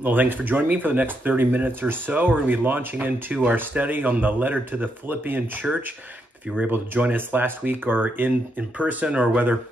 Well, thanks for joining me for the next 30 minutes or so. We're going to be launching into our study on the letter to the Philippian church. If you were able to join us last week or in, in person or whether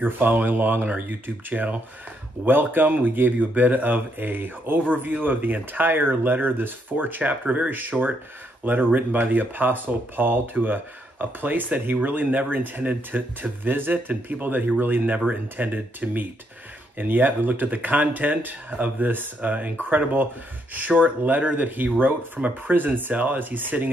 you're following along on our YouTube channel, welcome. We gave you a bit of a overview of the entire letter, this four chapter, very short letter written by the apostle Paul to a, a place that he really never intended to, to visit and people that he really never intended to meet. And yet, we looked at the content of this uh, incredible short letter that he wrote from a prison cell as he's sitting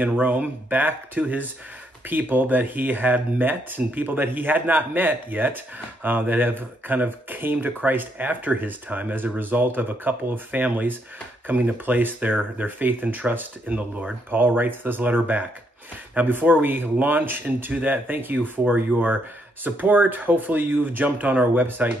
in Rome back to his people that he had met and people that he had not met yet uh, that have kind of came to Christ after his time as a result of a couple of families coming to place their, their faith and trust in the Lord. Paul writes this letter back. Now, before we launch into that, thank you for your support. Hopefully you've jumped on our website,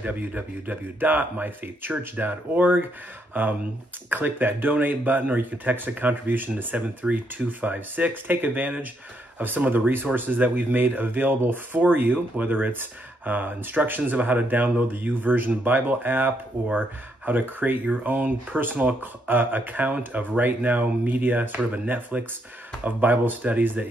www.myfaithchurch.org. Um, click that donate button or you can text a contribution to 73256. Take advantage of some of the resources that we've made available for you, whether it's uh, instructions about how to download the YouVersion Bible app or how to create your own personal uh, account of Right Now Media, sort of a Netflix of Bible studies that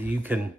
you can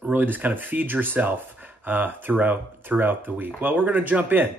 really just kind of feed yourself uh, throughout throughout the week. Well, we're going to jump in.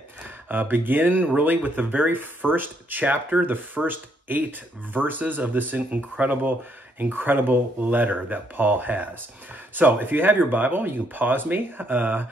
Uh, begin really with the very first chapter, the first eight verses of this incredible, incredible letter that Paul has. So, if you have your Bible, you can pause me. Uh,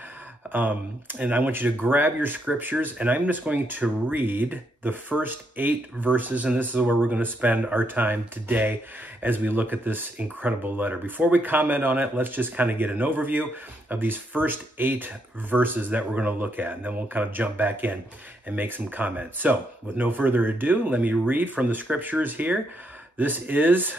um, and I want you to grab your scriptures, and I'm just going to read the first eight verses, and this is where we're going to spend our time today as we look at this incredible letter. Before we comment on it, let's just kind of get an overview of these first eight verses that we're going to look at, and then we'll kind of jump back in and make some comments. So, with no further ado, let me read from the scriptures here. This is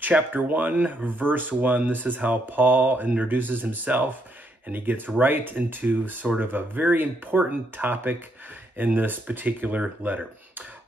chapter 1, verse 1. This is how Paul introduces himself and he gets right into sort of a very important topic in this particular letter.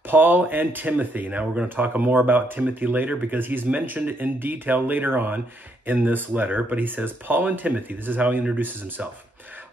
Paul and Timothy. Now, we're going to talk more about Timothy later because he's mentioned in detail later on in this letter. But he says, Paul and Timothy, this is how he introduces himself.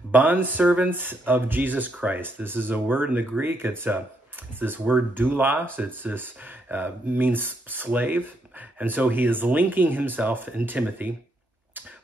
Bond servants of Jesus Christ. This is a word in the Greek. It's, a, uh, it's this word doulos. It's this uh, means slave. And so he is linking himself in Timothy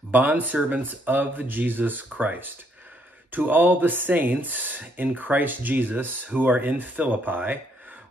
bondservants of Jesus Christ. To all the saints in Christ Jesus who are in Philippi,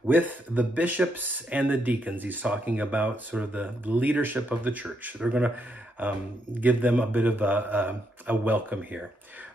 with the bishops and the deacons. He's talking about sort of the leadership of the church. They're going to um, give them a bit of a, a, a welcome here.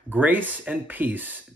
Grace and peace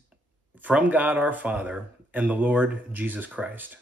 from God our Father and the Lord Jesus Christ.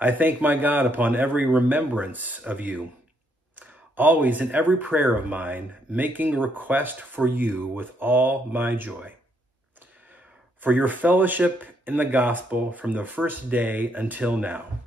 I thank my God upon every remembrance of you always in every prayer of mine, making request for you with all my joy. For your fellowship in the gospel from the first day until now,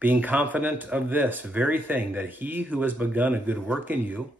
being confident of this very thing, that he who has begun a good work in you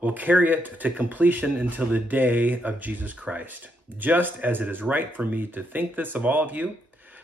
will carry it to completion until the day of Jesus Christ. Just as it is right for me to think this of all of you,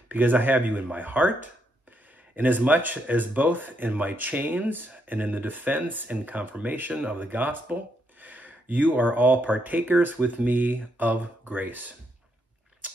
because I have you in my heart, inasmuch as both in my chains and in the defense and confirmation of the gospel, you are all partakers with me of grace.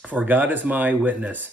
For God is my witness,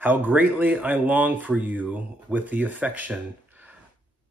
how greatly I long for you with the affection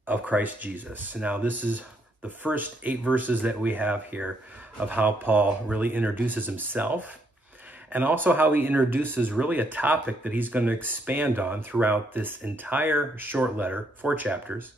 of Christ Jesus. Now, this is the first eight verses that we have here of how Paul really introduces himself and also how he introduces really a topic that he's going to expand on throughout this entire short letter, four chapters,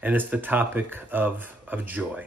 and it's the topic of, of joy.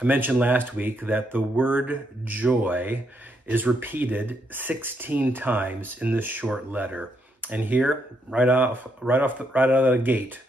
I mentioned last week that the word joy is repeated 16 times in this short letter. And here, right off, right off, the, right out of the gate,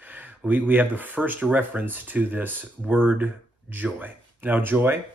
we, we have the first reference to this word joy. Now, joy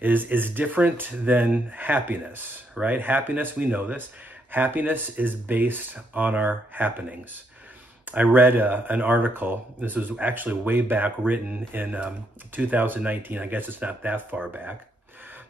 is, is different than happiness, right? Happiness, we know this. Happiness is based on our happenings. I read uh, an article, this was actually way back written in um, 2019. I guess it's not that far back.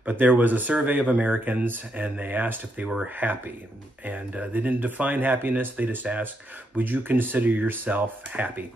But there was a survey of Americans and they asked if they were happy. And uh, they didn't define happiness. They just asked, would you consider yourself happy?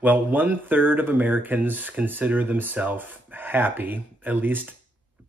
Well, one third of Americans consider themselves happy, at least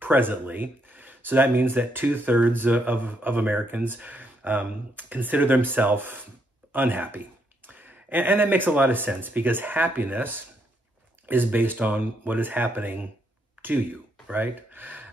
presently. So that means that two thirds of, of Americans um, consider themselves unhappy. And, and that makes a lot of sense because happiness is based on what is happening to you, right?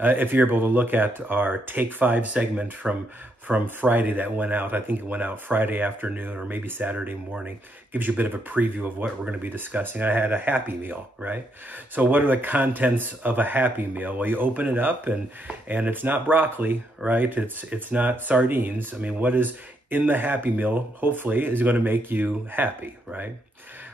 Uh, if you're able to look at our Take Five segment from from Friday that went out, I think it went out Friday afternoon or maybe Saturday morning, gives you a bit of a preview of what we're going to be discussing. I had a Happy Meal, right? So what are the contents of a Happy Meal? Well, you open it up and and it's not broccoli, right? It's it's not sardines. I mean, what is in the Happy Meal, hopefully, is going to make you happy, right?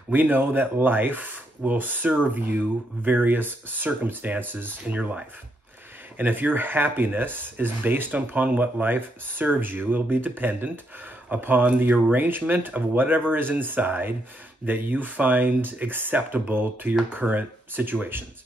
We know that life will serve you various circumstances in your life. And if your happiness is based upon what life serves you, it'll be dependent upon the arrangement of whatever is inside that you find acceptable to your current situations.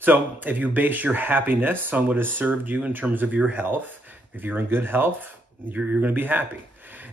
So if you base your happiness on what has served you in terms of your health, if you're in good health, you're, you're going to be happy.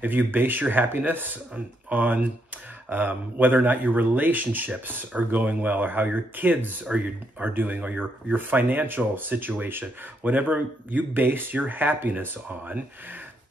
If you base your happiness on, on um, whether or not your relationships are going well or how your kids are you are doing or your your financial situation whatever you base your happiness on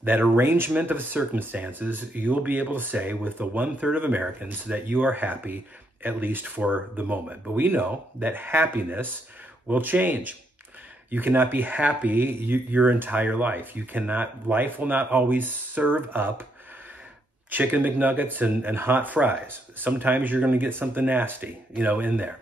that arrangement of circumstances you'll be able to say with the one third of americans that you are happy at least for the moment. But we know that happiness will change. You cannot be happy your entire life. You cannot life will not always serve up chicken McNuggets and, and hot fries. Sometimes you're going to get something nasty, you know, in there.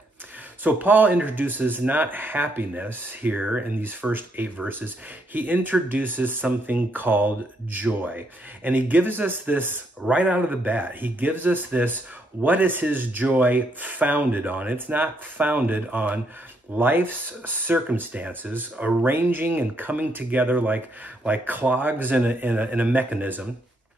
So Paul introduces not happiness here in these first eight verses. He introduces something called joy. And he gives us this right out of the bat. He gives us this, what is his joy founded on? It's not founded on life's circumstances arranging and coming together like, like clogs in a, in a, in a mechanism.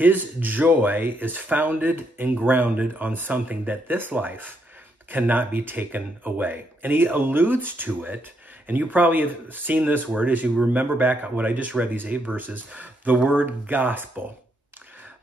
His joy is founded and grounded on something that this life cannot be taken away. And he alludes to it, and you probably have seen this word as you remember back what I just read, these eight verses, the word gospel.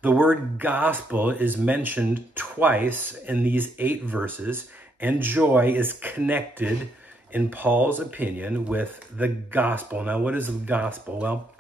The word gospel is mentioned twice in these eight verses, and joy is connected in Paul's opinion, with the gospel. Now, what is the gospel? Well,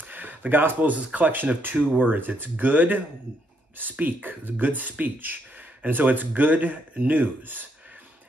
the gospel is a collection of two words. It's good speak, good speech. And so it's good news.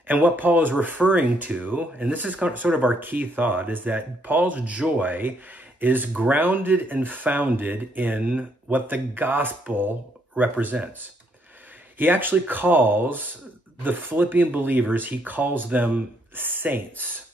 And what Paul is referring to, and this is sort of our key thought, is that Paul's joy is grounded and founded in what the gospel represents. He actually calls the Philippian believers, he calls them saints.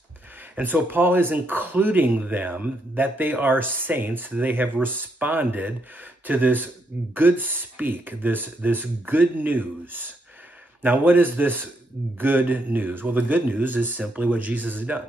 And so Paul is including them that they are saints, they have responded to this good speak, this, this good news. Now, what is this good news? Well, the good news is simply what Jesus has done.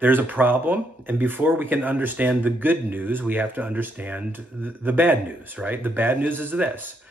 There's a problem, and before we can understand the good news, we have to understand the bad news, right? The bad news is this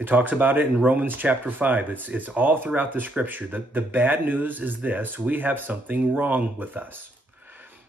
it talks about it in Romans chapter 5. It's, it's all throughout the scripture. The, the bad news is this we have something wrong with us.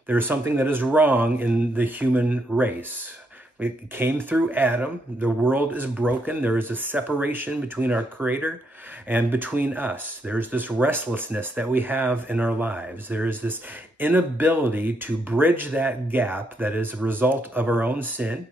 There's something that is wrong in the human race. It came through Adam. The world is broken. There is a separation between our Creator and between us. There's this restlessness that we have in our lives. There is this inability to bridge that gap that is a result of our own sin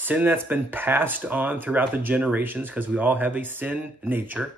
sin that's been passed on throughout the generations because we all have a sin nature.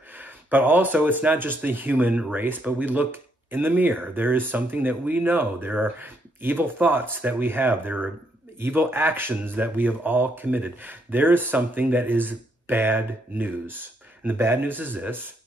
But also, it's not just the human race, but we look in the mirror. There is something that we know. There are evil thoughts that we have. There are evil actions that we have all committed. There is something that is bad news. And the bad news is this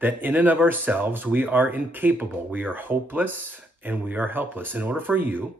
that in and of ourselves, we are incapable, we are hopeless, and we are helpless. In order for you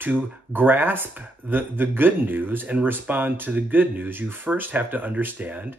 to grasp the, the good news and respond to the good news, you first have to understand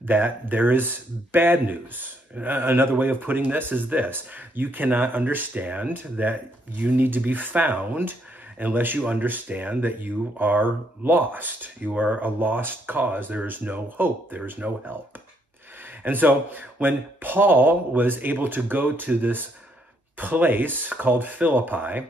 that there is bad news. Another way of putting this is this you cannot understand that you need to be found unless you understand that you are lost. You are a lost cause. There is no hope, there is no help. And so when Paul was able to go to this place called Philippi,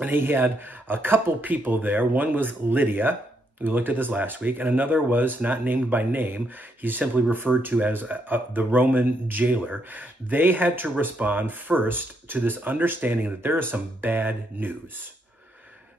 and he had a couple people there. One was Lydia, we looked at this last week, and another was not named by name. He's simply referred to as a, a, the Roman jailer. They had to respond first to this understanding that there is some bad news.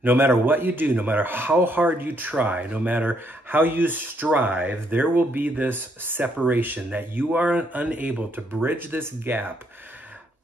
No matter what you do, no matter how hard you try, no matter how you strive, there will be this separation that you are unable to bridge this gap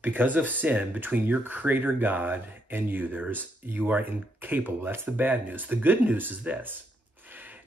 because of sin between your creator God and you. There's you are incapable. That's the bad news. The good news is this.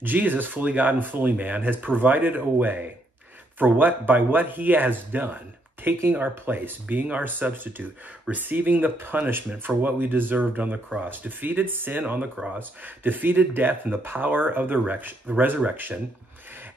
Jesus, fully God and fully man, has provided a way for what by what he has done taking our place, being our substitute, receiving the punishment for what we deserved on the cross, defeated sin on the cross, defeated death and the power of the resurrection.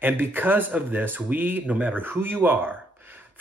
And because of this, we, no matter who you are,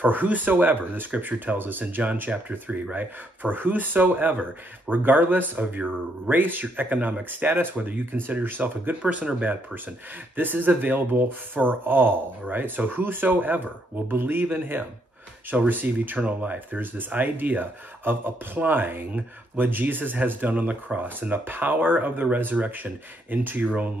for whosoever, the scripture tells us in John chapter 3, right? For whosoever, regardless of your race, your economic status, whether you consider yourself a good person or bad person, this is available for all, right? So whosoever will believe in him shall receive eternal life. There's this idea of applying what Jesus has done on the cross and the power of the resurrection into your own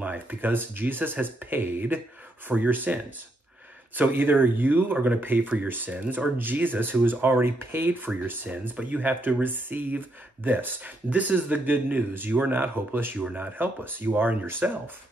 life because Jesus has paid for your sins. So either you are going to pay for your sins or Jesus, who has already paid for your sins, but you have to receive this. This is the good news. You are not hopeless. You are not helpless. You are in yourself.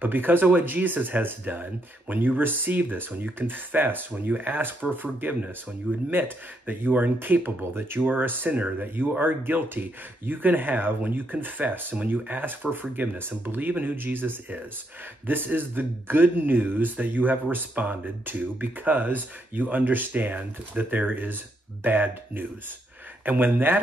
But because of what Jesus has done, when you receive this, when you confess, when you ask for forgiveness, when you admit that you are incapable, that you are a sinner, that you are guilty, you can have, when you confess and when you ask for forgiveness and believe in who Jesus is, this is the good news that you have responded to because you understand that there is bad news. And when that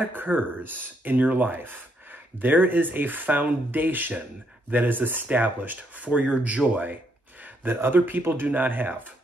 occurs in your life, there is a foundation that is established for your joy that other people do not have.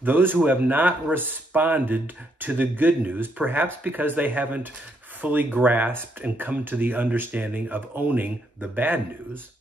Those who have not responded to the good news, perhaps because they haven't fully grasped and come to the understanding of owning the bad news,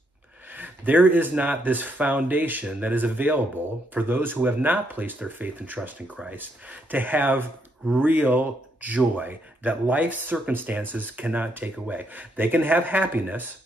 there is not this foundation that is available for those who have not placed their faith and trust in Christ to have real joy that life's circumstances cannot take away. They can have happiness,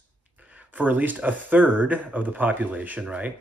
for at least a third of the population, right?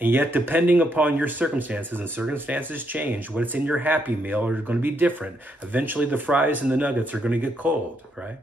And yet, depending upon your circumstances, and circumstances change, what's in your Happy Meal are going to be different. Eventually, the fries and the nuggets are going to get cold, right?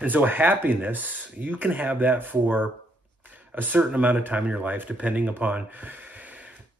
And so, happiness, you can have that for a certain amount of time in your life, depending upon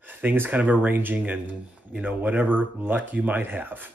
things kind of arranging and, you know, whatever luck you might have.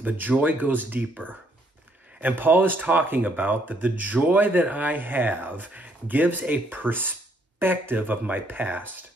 But joy goes deeper. And Paul is talking about that the joy that I have gives a perspective of my past.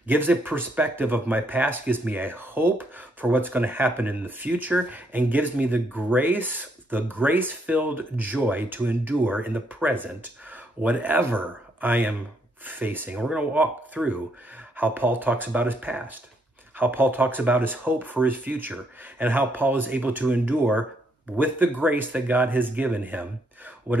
Gives a perspective of my past, gives me a hope for what's going to happen in the future, and gives me the grace, the grace filled joy to endure in the present, whatever I am facing. We're going to walk through how Paul talks about his past, how Paul talks about his hope for his future, and how Paul is able to endure with the grace that God has given him what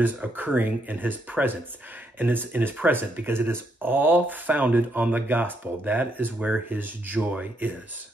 is occurring in his presence and is in his present because it is all founded on the gospel. That is where his joy is.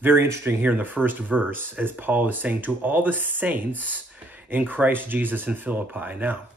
Very interesting here in the first verse, as Paul is saying to all the saints in Christ Jesus in Philippi. Now,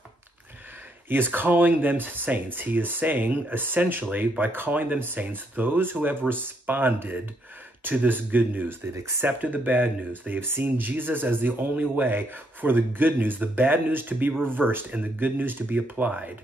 he is calling them saints. He is saying, essentially, by calling them saints, those who have responded to this good news. They've accepted the bad news. They have seen Jesus as the only way for the good news, the bad news to be reversed and the good news to be applied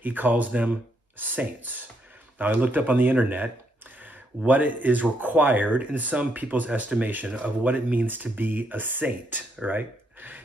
he calls them saints. Now, I looked up on the internet what it is required in some people's estimation of what it means to be a saint, right?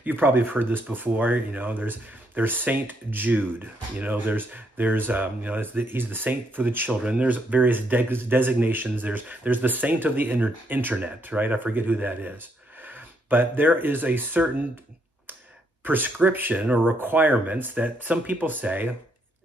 You probably have heard this before. You know, there's there's Saint Jude. You know, there's there's um, you know he's the saint for the children. There's various de designations. There's there's the saint of the inter internet, right? I forget who that is, but there is a certain prescription or requirements that some people say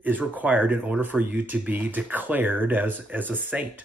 is required in order for you to be declared as, as a saint.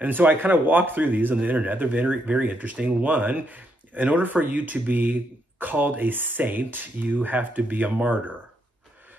And so I kind of walk through these on the internet. They're very, very interesting. One, in order for you to be called a saint, you have to be a martyr.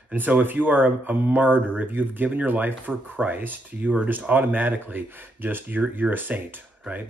And so if you are a, a, martyr, if you've given your life for Christ, you are just automatically just, you're, you're a saint, right?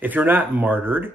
If you're not martyred,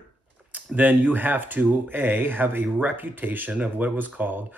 then you have to, A, have a reputation of what was called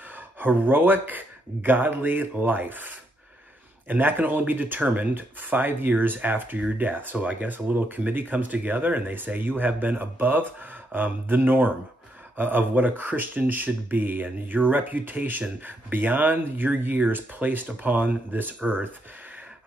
heroic godly life. And that can only be determined five years after your death. So I guess a little committee comes together and they say you have been above um, the norm uh, of what a Christian should be and your reputation beyond your years placed upon this earth,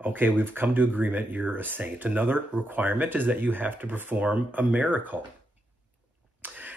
okay, we've come to agreement, you're a saint. Another requirement is that you have to perform a miracle.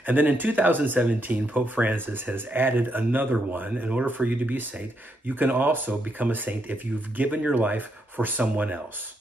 And then in 2017, Pope Francis has added another one. In order for you to be a saint, you can also become a saint if you've given your life for someone else.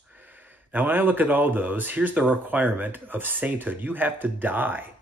Now, when I look at all those, here's the requirement of sainthood. You have to die.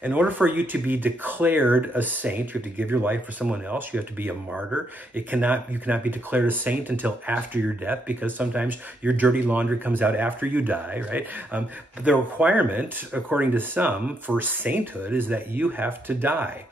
In order for you to be declared a saint, you have to give your life for someone else. You have to be a martyr. It cannot, you cannot be declared a saint until after your death because sometimes your dirty laundry comes out after you die, right? Um, but the requirement, according to some, for sainthood is that you have to die.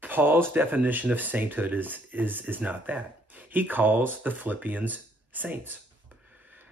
Paul's definition of sainthood is, is, is not that. He calls the Philippians saints.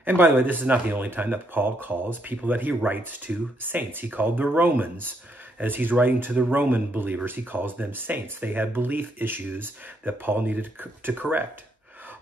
And by the way, this is not the only time that Paul calls people that he writes to saints. He called the Romans as he's writing to the Roman believers, he calls them saints. They had belief issues that Paul needed to correct.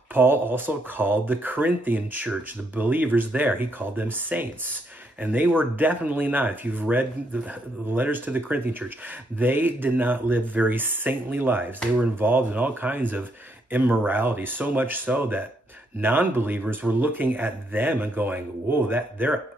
Paul also called the Corinthian church, the believers there, he called them saints. And they were definitely not, if you've read the letters to the Corinthian church, they did not live very saintly lives. They were involved in all kinds of immorality, so much so that non-believers were looking at them and going, whoa, that they're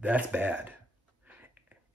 that's bad.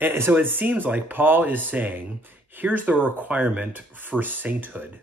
And so it seems like Paul is saying, here's the requirement for sainthood.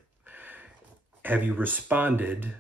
Have you responded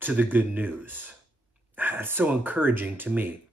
to the good news? That's so encouraging to me.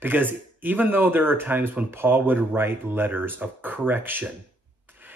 Because even though there are times when Paul would write letters of correction,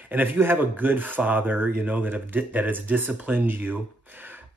and if you have a good father, you know, that, that has disciplined you,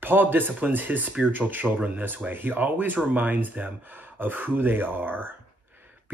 Paul disciplines his spiritual children this way. He always reminds them of who they are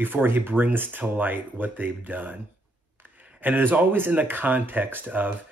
before he brings to light what they've done. And it is always in the context of,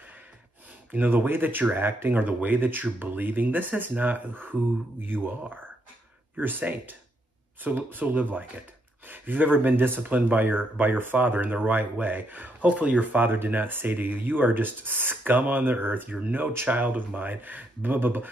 you know, the way that you're acting or the way that you're believing, this is not who you are. You're a saint. So, so live like it. If you've ever been disciplined by your by your father in the right way, hopefully your father did not say to you, you are just scum on the earth, you're no child of mine, blah, blah, blah.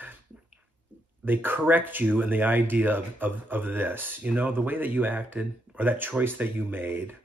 They correct you in the idea of, of, of this. You know, the way that you acted, or that choice that you made,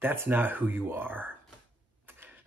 that's not who you are.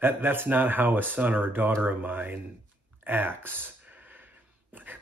That, that's not how a son or a daughter of mine acts.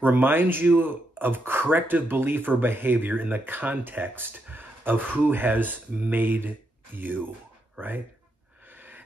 Reminds you of corrective belief or behavior in the context of who has made you, right?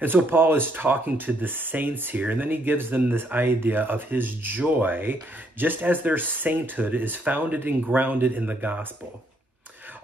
And so Paul is talking to the saints here, and then he gives them this idea of his joy, just as their sainthood is founded and grounded in the gospel.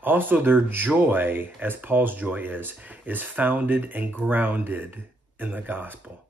Also, their joy, as Paul's joy is, is founded and grounded in the gospel.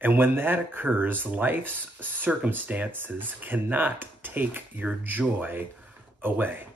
And when that occurs, life's circumstances cannot take your joy away.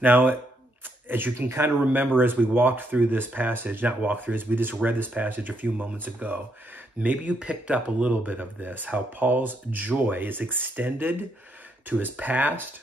Now, as you can kind of remember as we walked through this passage, not walk through, as we just read this passage a few moments ago, maybe you picked up a little bit of this, how Paul's joy is extended to his past,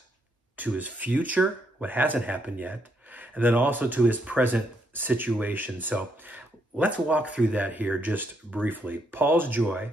to his future, what hasn't happened yet, and then also to his present situation. So let's walk through that here just briefly. Paul's joy,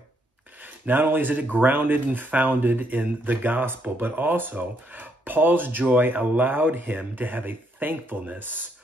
not only is it grounded and founded in the gospel, but also Paul's joy allowed him to have a thankfulness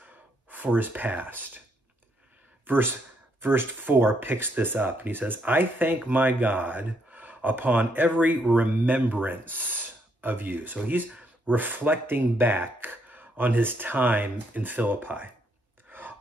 for his past. Verse, verse 4 picks this up and he says, I thank my God upon every remembrance of you. So he's reflecting back on his time in Philippi.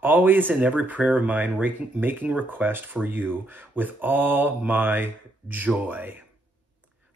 Always in every prayer of mine, making request for you with all my joy.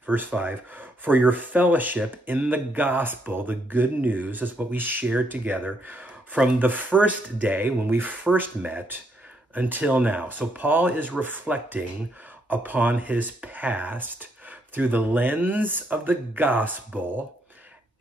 Verse 5 For your fellowship in the gospel, the good news, is what we shared together from the first day when we first met until now. So Paul is reflecting upon his past through the lens of the gospel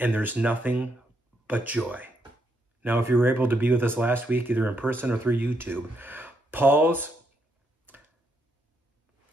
and there's nothing but joy. Now, if you were able to be with us last week, either in person or through YouTube, Paul's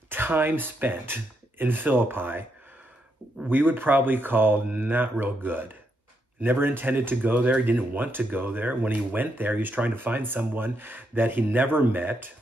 time spent in Philippi, we would probably call not real good. Never intended to go there. He didn't want to go there. When he went there, he was trying to find someone that he never met.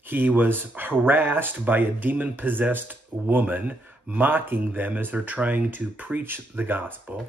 He was harassed by a demon possessed woman, mocking them as they're trying to preach the gospel.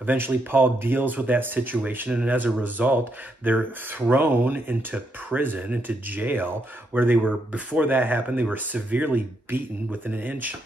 Eventually, Paul deals with that situation, and as a result, they're thrown into prison, into jail, where they were, before that happened, they were severely beaten within an inch,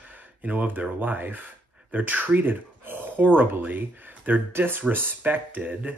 you know, of their life. They're treated horribly. They're disrespected.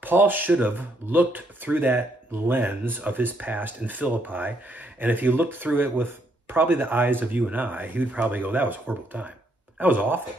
Paul should have looked through that lens of his past in Philippi, and if he looked through it with probably the eyes of you and I, he would probably go, that was a horrible time. That was awful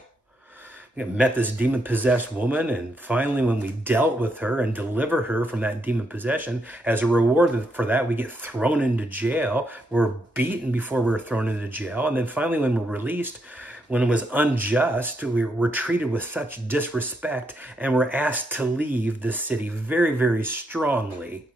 met this demon possessed woman, and finally, when we dealt with her and delivered her from that demon possession, as a reward for that, we get thrown into jail. We're beaten before we're thrown into jail. And then finally, when we're released, when it was unjust, we were treated with such disrespect and we're asked to leave the city very, very strongly.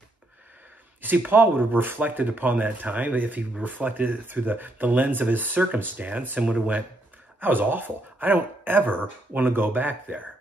You see, Paul would have reflected upon that time if he reflected through the, the lens of his circumstance and would have went, that was awful. I don't ever want to go back there.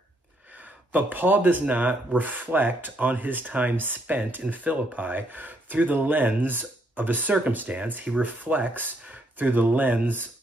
But Paul does not reflect on his time spent in Philippi through the lens of a circumstance. He reflects through the lens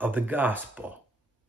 of the gospel,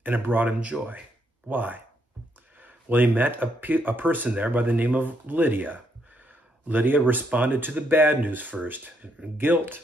and it brought him joy. Why? Well, he met a, a person there by the name of Lydia. Lydia responded to the bad news first guilt,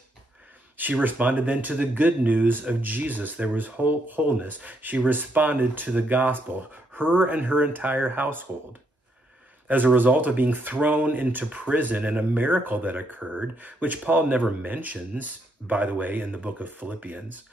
she responded then to the good news of Jesus. There was whole, wholeness. She responded to the gospel, her and her entire household. As a result of being thrown into prison and a miracle that occurred, which Paul never mentions, by the way, in the book of Philippians.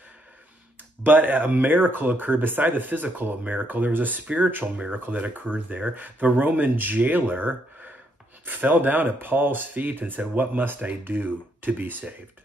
But a miracle occurred beside the physical miracle. There was a spiritual miracle that occurred there. The Roman jailer fell down at Paul's feet and said, What must I do to be saved?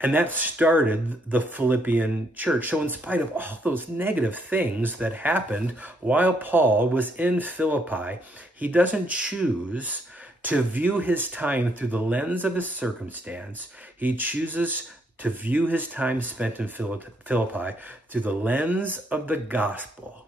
And that started the Philippian church. So, in spite of all those negative things that happened while Paul was in Philippi, he doesn't choose to view his time through the lens of his circumstance. He chooses to view his time spent in Philippi through the lens of the gospel.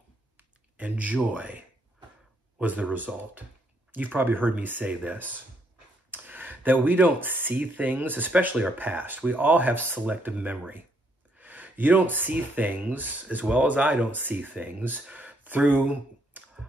And joy was the result. You've probably heard me say this that we don't see things, especially our past. We all have selective memory. You don't see things, as well as I don't see things, through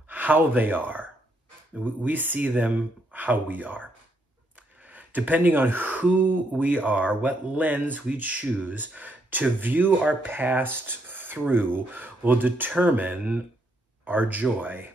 how they are. We see them how we are. Depending on who we are, what lens we choose to view our past through will determine our joy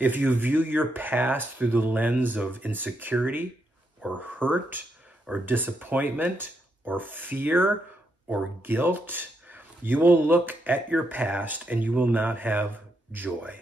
if you view your past through the lens of insecurity or hurt or disappointment or fear or guilt, you will look at your past and you will not have joy.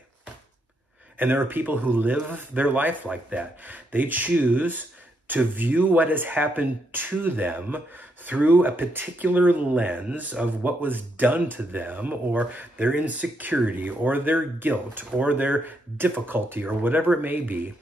And there are people who live their life like that. They choose to view what has happened to them through a particular lens of what was done to them or their insecurity or their guilt or their difficulty or whatever it may be,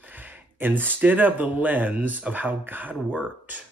instead of the lens of how God worked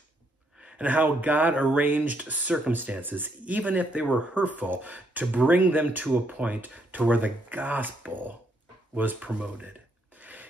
and how God arranged circumstances, even if they were hurtful, to bring them to a point to where the gospel was promoted.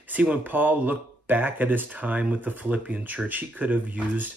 See, when Paul looked back at his time with the Philippian church, he could have used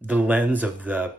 the lens of the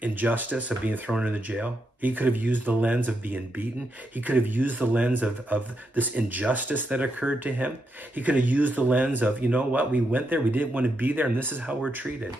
injustice of being thrown in the jail. He could have used the lens of being beaten. He could have used the lens of, of this injustice that occurred to him. He could have used the lens of, you know what, we went there, we didn't want to be there, and this is how we're treated.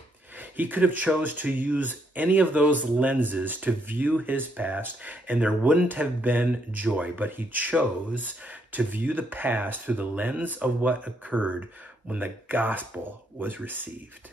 He could have chose to use any of those lenses to view his past, and there wouldn't have been joy, but he chose to view the past through the lens of what occurred when the gospel was received.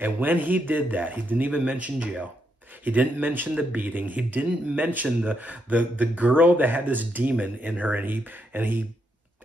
And when he did that, he didn't even mention jail. He didn't mention the beating. He didn't mention the, the, the girl that had this demon in her and he, and he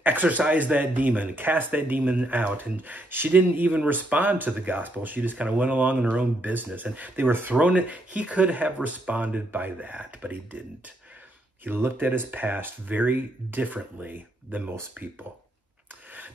exorcised that demon, cast that demon out. And she didn't even respond to the gospel. She just kind of went along in her own business and they were thrown in. He could have responded by that, but he didn't. He looked at his past very differently than most people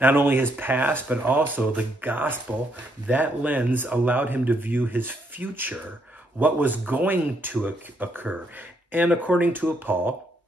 not only his past, but also the gospel, that lens allowed him to view his future, what was going to occur. And according to Paul,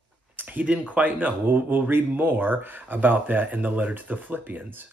he didn't quite know. We'll, we'll read more about that in the letter to the Philippians.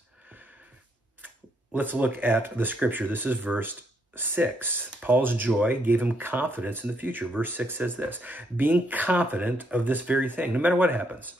Let's look at the scripture. This is verse 6, Paul's joy gave him confidence in the future. Verse 6 says this being confident of this very thing, no matter what happens,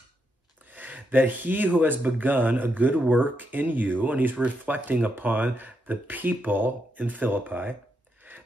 that he who has begun a good work in you, and he's reflecting upon the people in Philippi,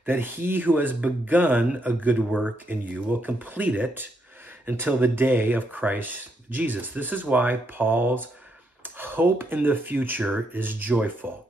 that he who has begun a good work in you will complete it until the day of Christ Jesus. This is why Paul's hope in the future is joyful.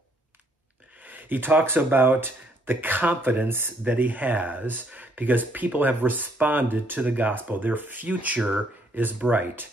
He talks about the confidence that he has because people have responded to the gospel. Their future is bright.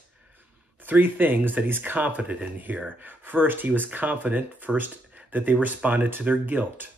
Three things that he's confident in here. First, he was confident, first, that they responded to their guilt.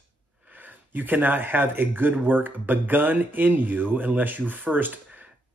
You cannot have a good work begun in you unless you first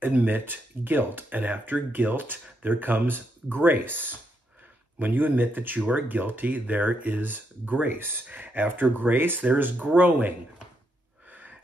admit guilt. And after guilt, there comes grace. When you admit that you are guilty, there is grace. After grace, there is growing.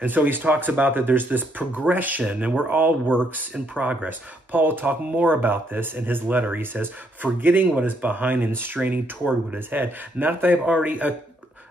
And so he talks about that there's this progression and we're all works in progress. Paul will talk more about this in his letter. He says, forgetting what is behind and straining toward what is ahead. Not that I've already uh,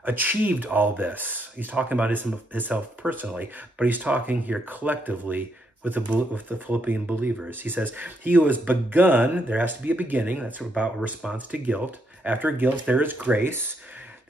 achieved all this. He's talking about himself personally, but he's talking here collectively with the, with the Philippian believers. He says, he who has begun, there has to be a beginning. That's about a response to guilt. After guilt, there is grace.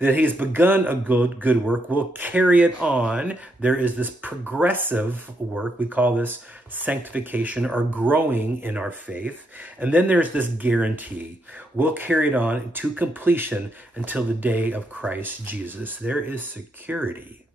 That he has begun a good, good work will carry it on. There is this progressive work. We call this sanctification or growing in our faith. And then there's this guarantee. We'll carry it on to completion until the day of Christ Jesus. There is security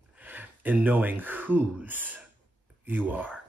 in knowing whose you are.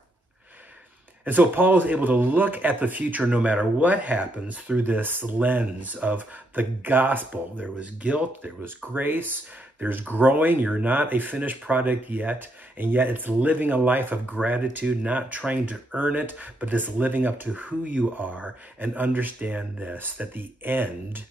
And so Paul is able to look at the future no matter what happens through this lens of the gospel. There was guilt, there was grace, there's growing. You're not a finished product yet. And yet it's living a life of gratitude, not trying to earn it, but just living up to who you are and understand this, that the end,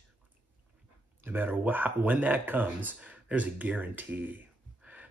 no matter what, when that comes, there's a guarantee.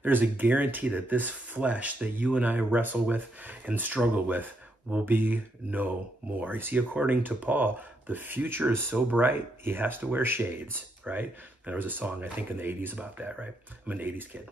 There's a guarantee that this flesh that you and I wrestle with and struggle with will be no more. You see, according to Paul, the future is so bright, he has to wear shades, right? There was a song, I think, in the 80s about that, right? I'm an 80s kid.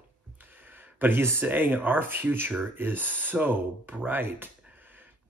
But he's saying our future is so bright.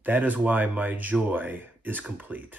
That is why my joy is complete.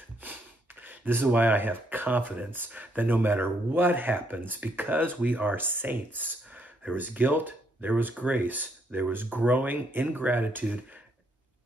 This is why I have confidence that no matter what happens, because we are saints, there was guilt, there was grace, there was growing in gratitude,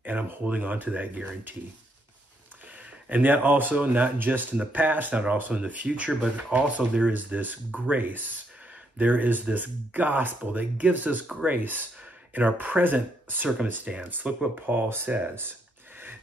and I'm holding on to that guarantee. And that also, not just in the past, not also in the future, but also there is this grace. There is this gospel that gives us grace in our present circumstance. Look what Paul says.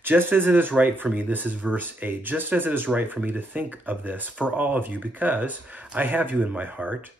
Just as it is right for me, this is verse 8, just as it is right for me to think of this for all of you, because I have you in my heart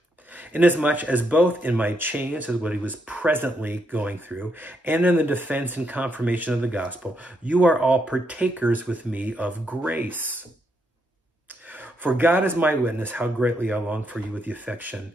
inasmuch as both in my chains, as what he was presently going through, and in the defense and confirmation of the gospel, you are all partakers with me of grace. For God is my witness how greatly I long for you with the affection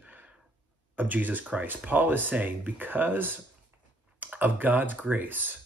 of Jesus Christ. Paul is saying, because of God's grace,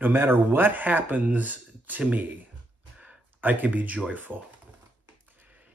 no matter what happens to me, I can be joyful.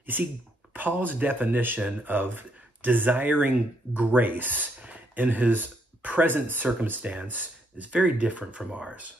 You see, Paul's definition of desiring grace in his present circumstance is very different from ours.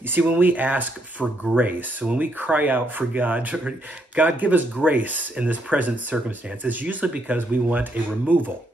You see, when we ask for grace, when we cry out for God, God give us grace in this present circumstance, it's usually because we want a removal,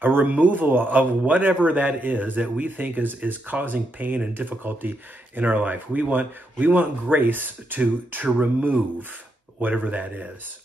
a removal of whatever that is that we think is, is causing pain and difficulty in our life. We want, we want grace to, to remove whatever that is.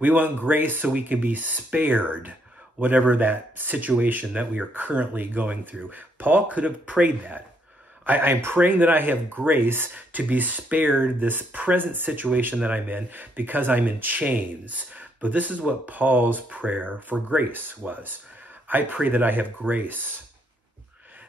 We want grace so we can be spared whatever that situation that we are currently going through. Paul could have prayed that. I, am praying that I have grace to be spared this present situation that I'm in because I'm in chains. But this is what Paul's prayer for grace was. I pray that I have grace,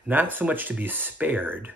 not so much to be spared,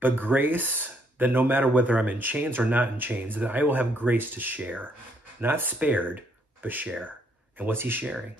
but grace that no matter whether I'm in chains or not in chains, that I will have grace to share. Not spared, but share. And what's he sharing?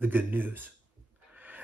The good news.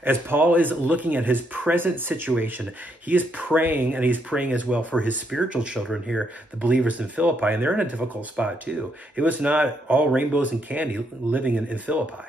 As Paul is looking at his present situation, he is praying, and he's praying as well for his spiritual children here, the believers in Philippi, and they're in a difficult spot too. It was not all rainbows and candy living in, in Philippi.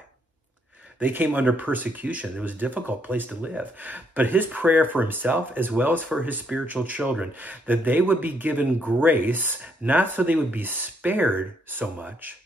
They came under persecution. It was a difficult place to live. But his prayer for himself, as well as for his spiritual children, that they would be given grace, not so they would be spared so much,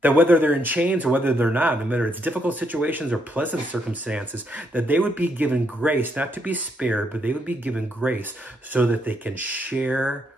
that whether they're in chains or whether they're not, no matter it's difficult situations or pleasant circumstances, that they would be given grace, not to be spared, but they would be given grace so that they can share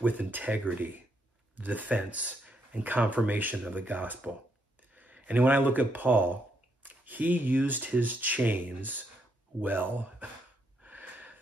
with integrity the defense and confirmation of the gospel. And when I look at Paul, he used his chains well.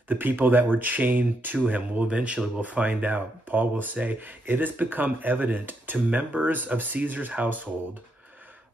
The people that were chained to him will eventually will find out. Paul will say, It has become evident to members of Caesar's household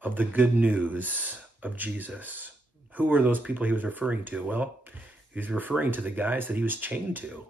of the good news of Jesus. Who were those people he was referring to? Well, he was referring to the guys that he was chained to.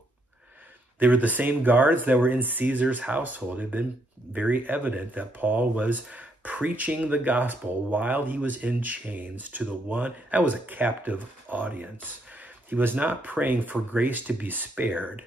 They were the same guards that were in Caesar's household. It had been very evident that Paul was preaching the gospel while he was in chains to the one that was a captive audience. He was not praying for grace to be spared.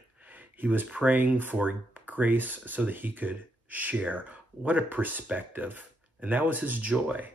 He was praying for grace so that he could share. What a perspective. And that was his joy.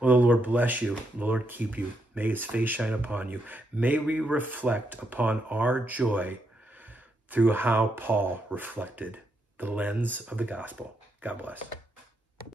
Well, the Lord bless you. The Lord keep you. May his face shine upon you. May we reflect upon our joy through how Paul reflected the lens of the gospel. God bless.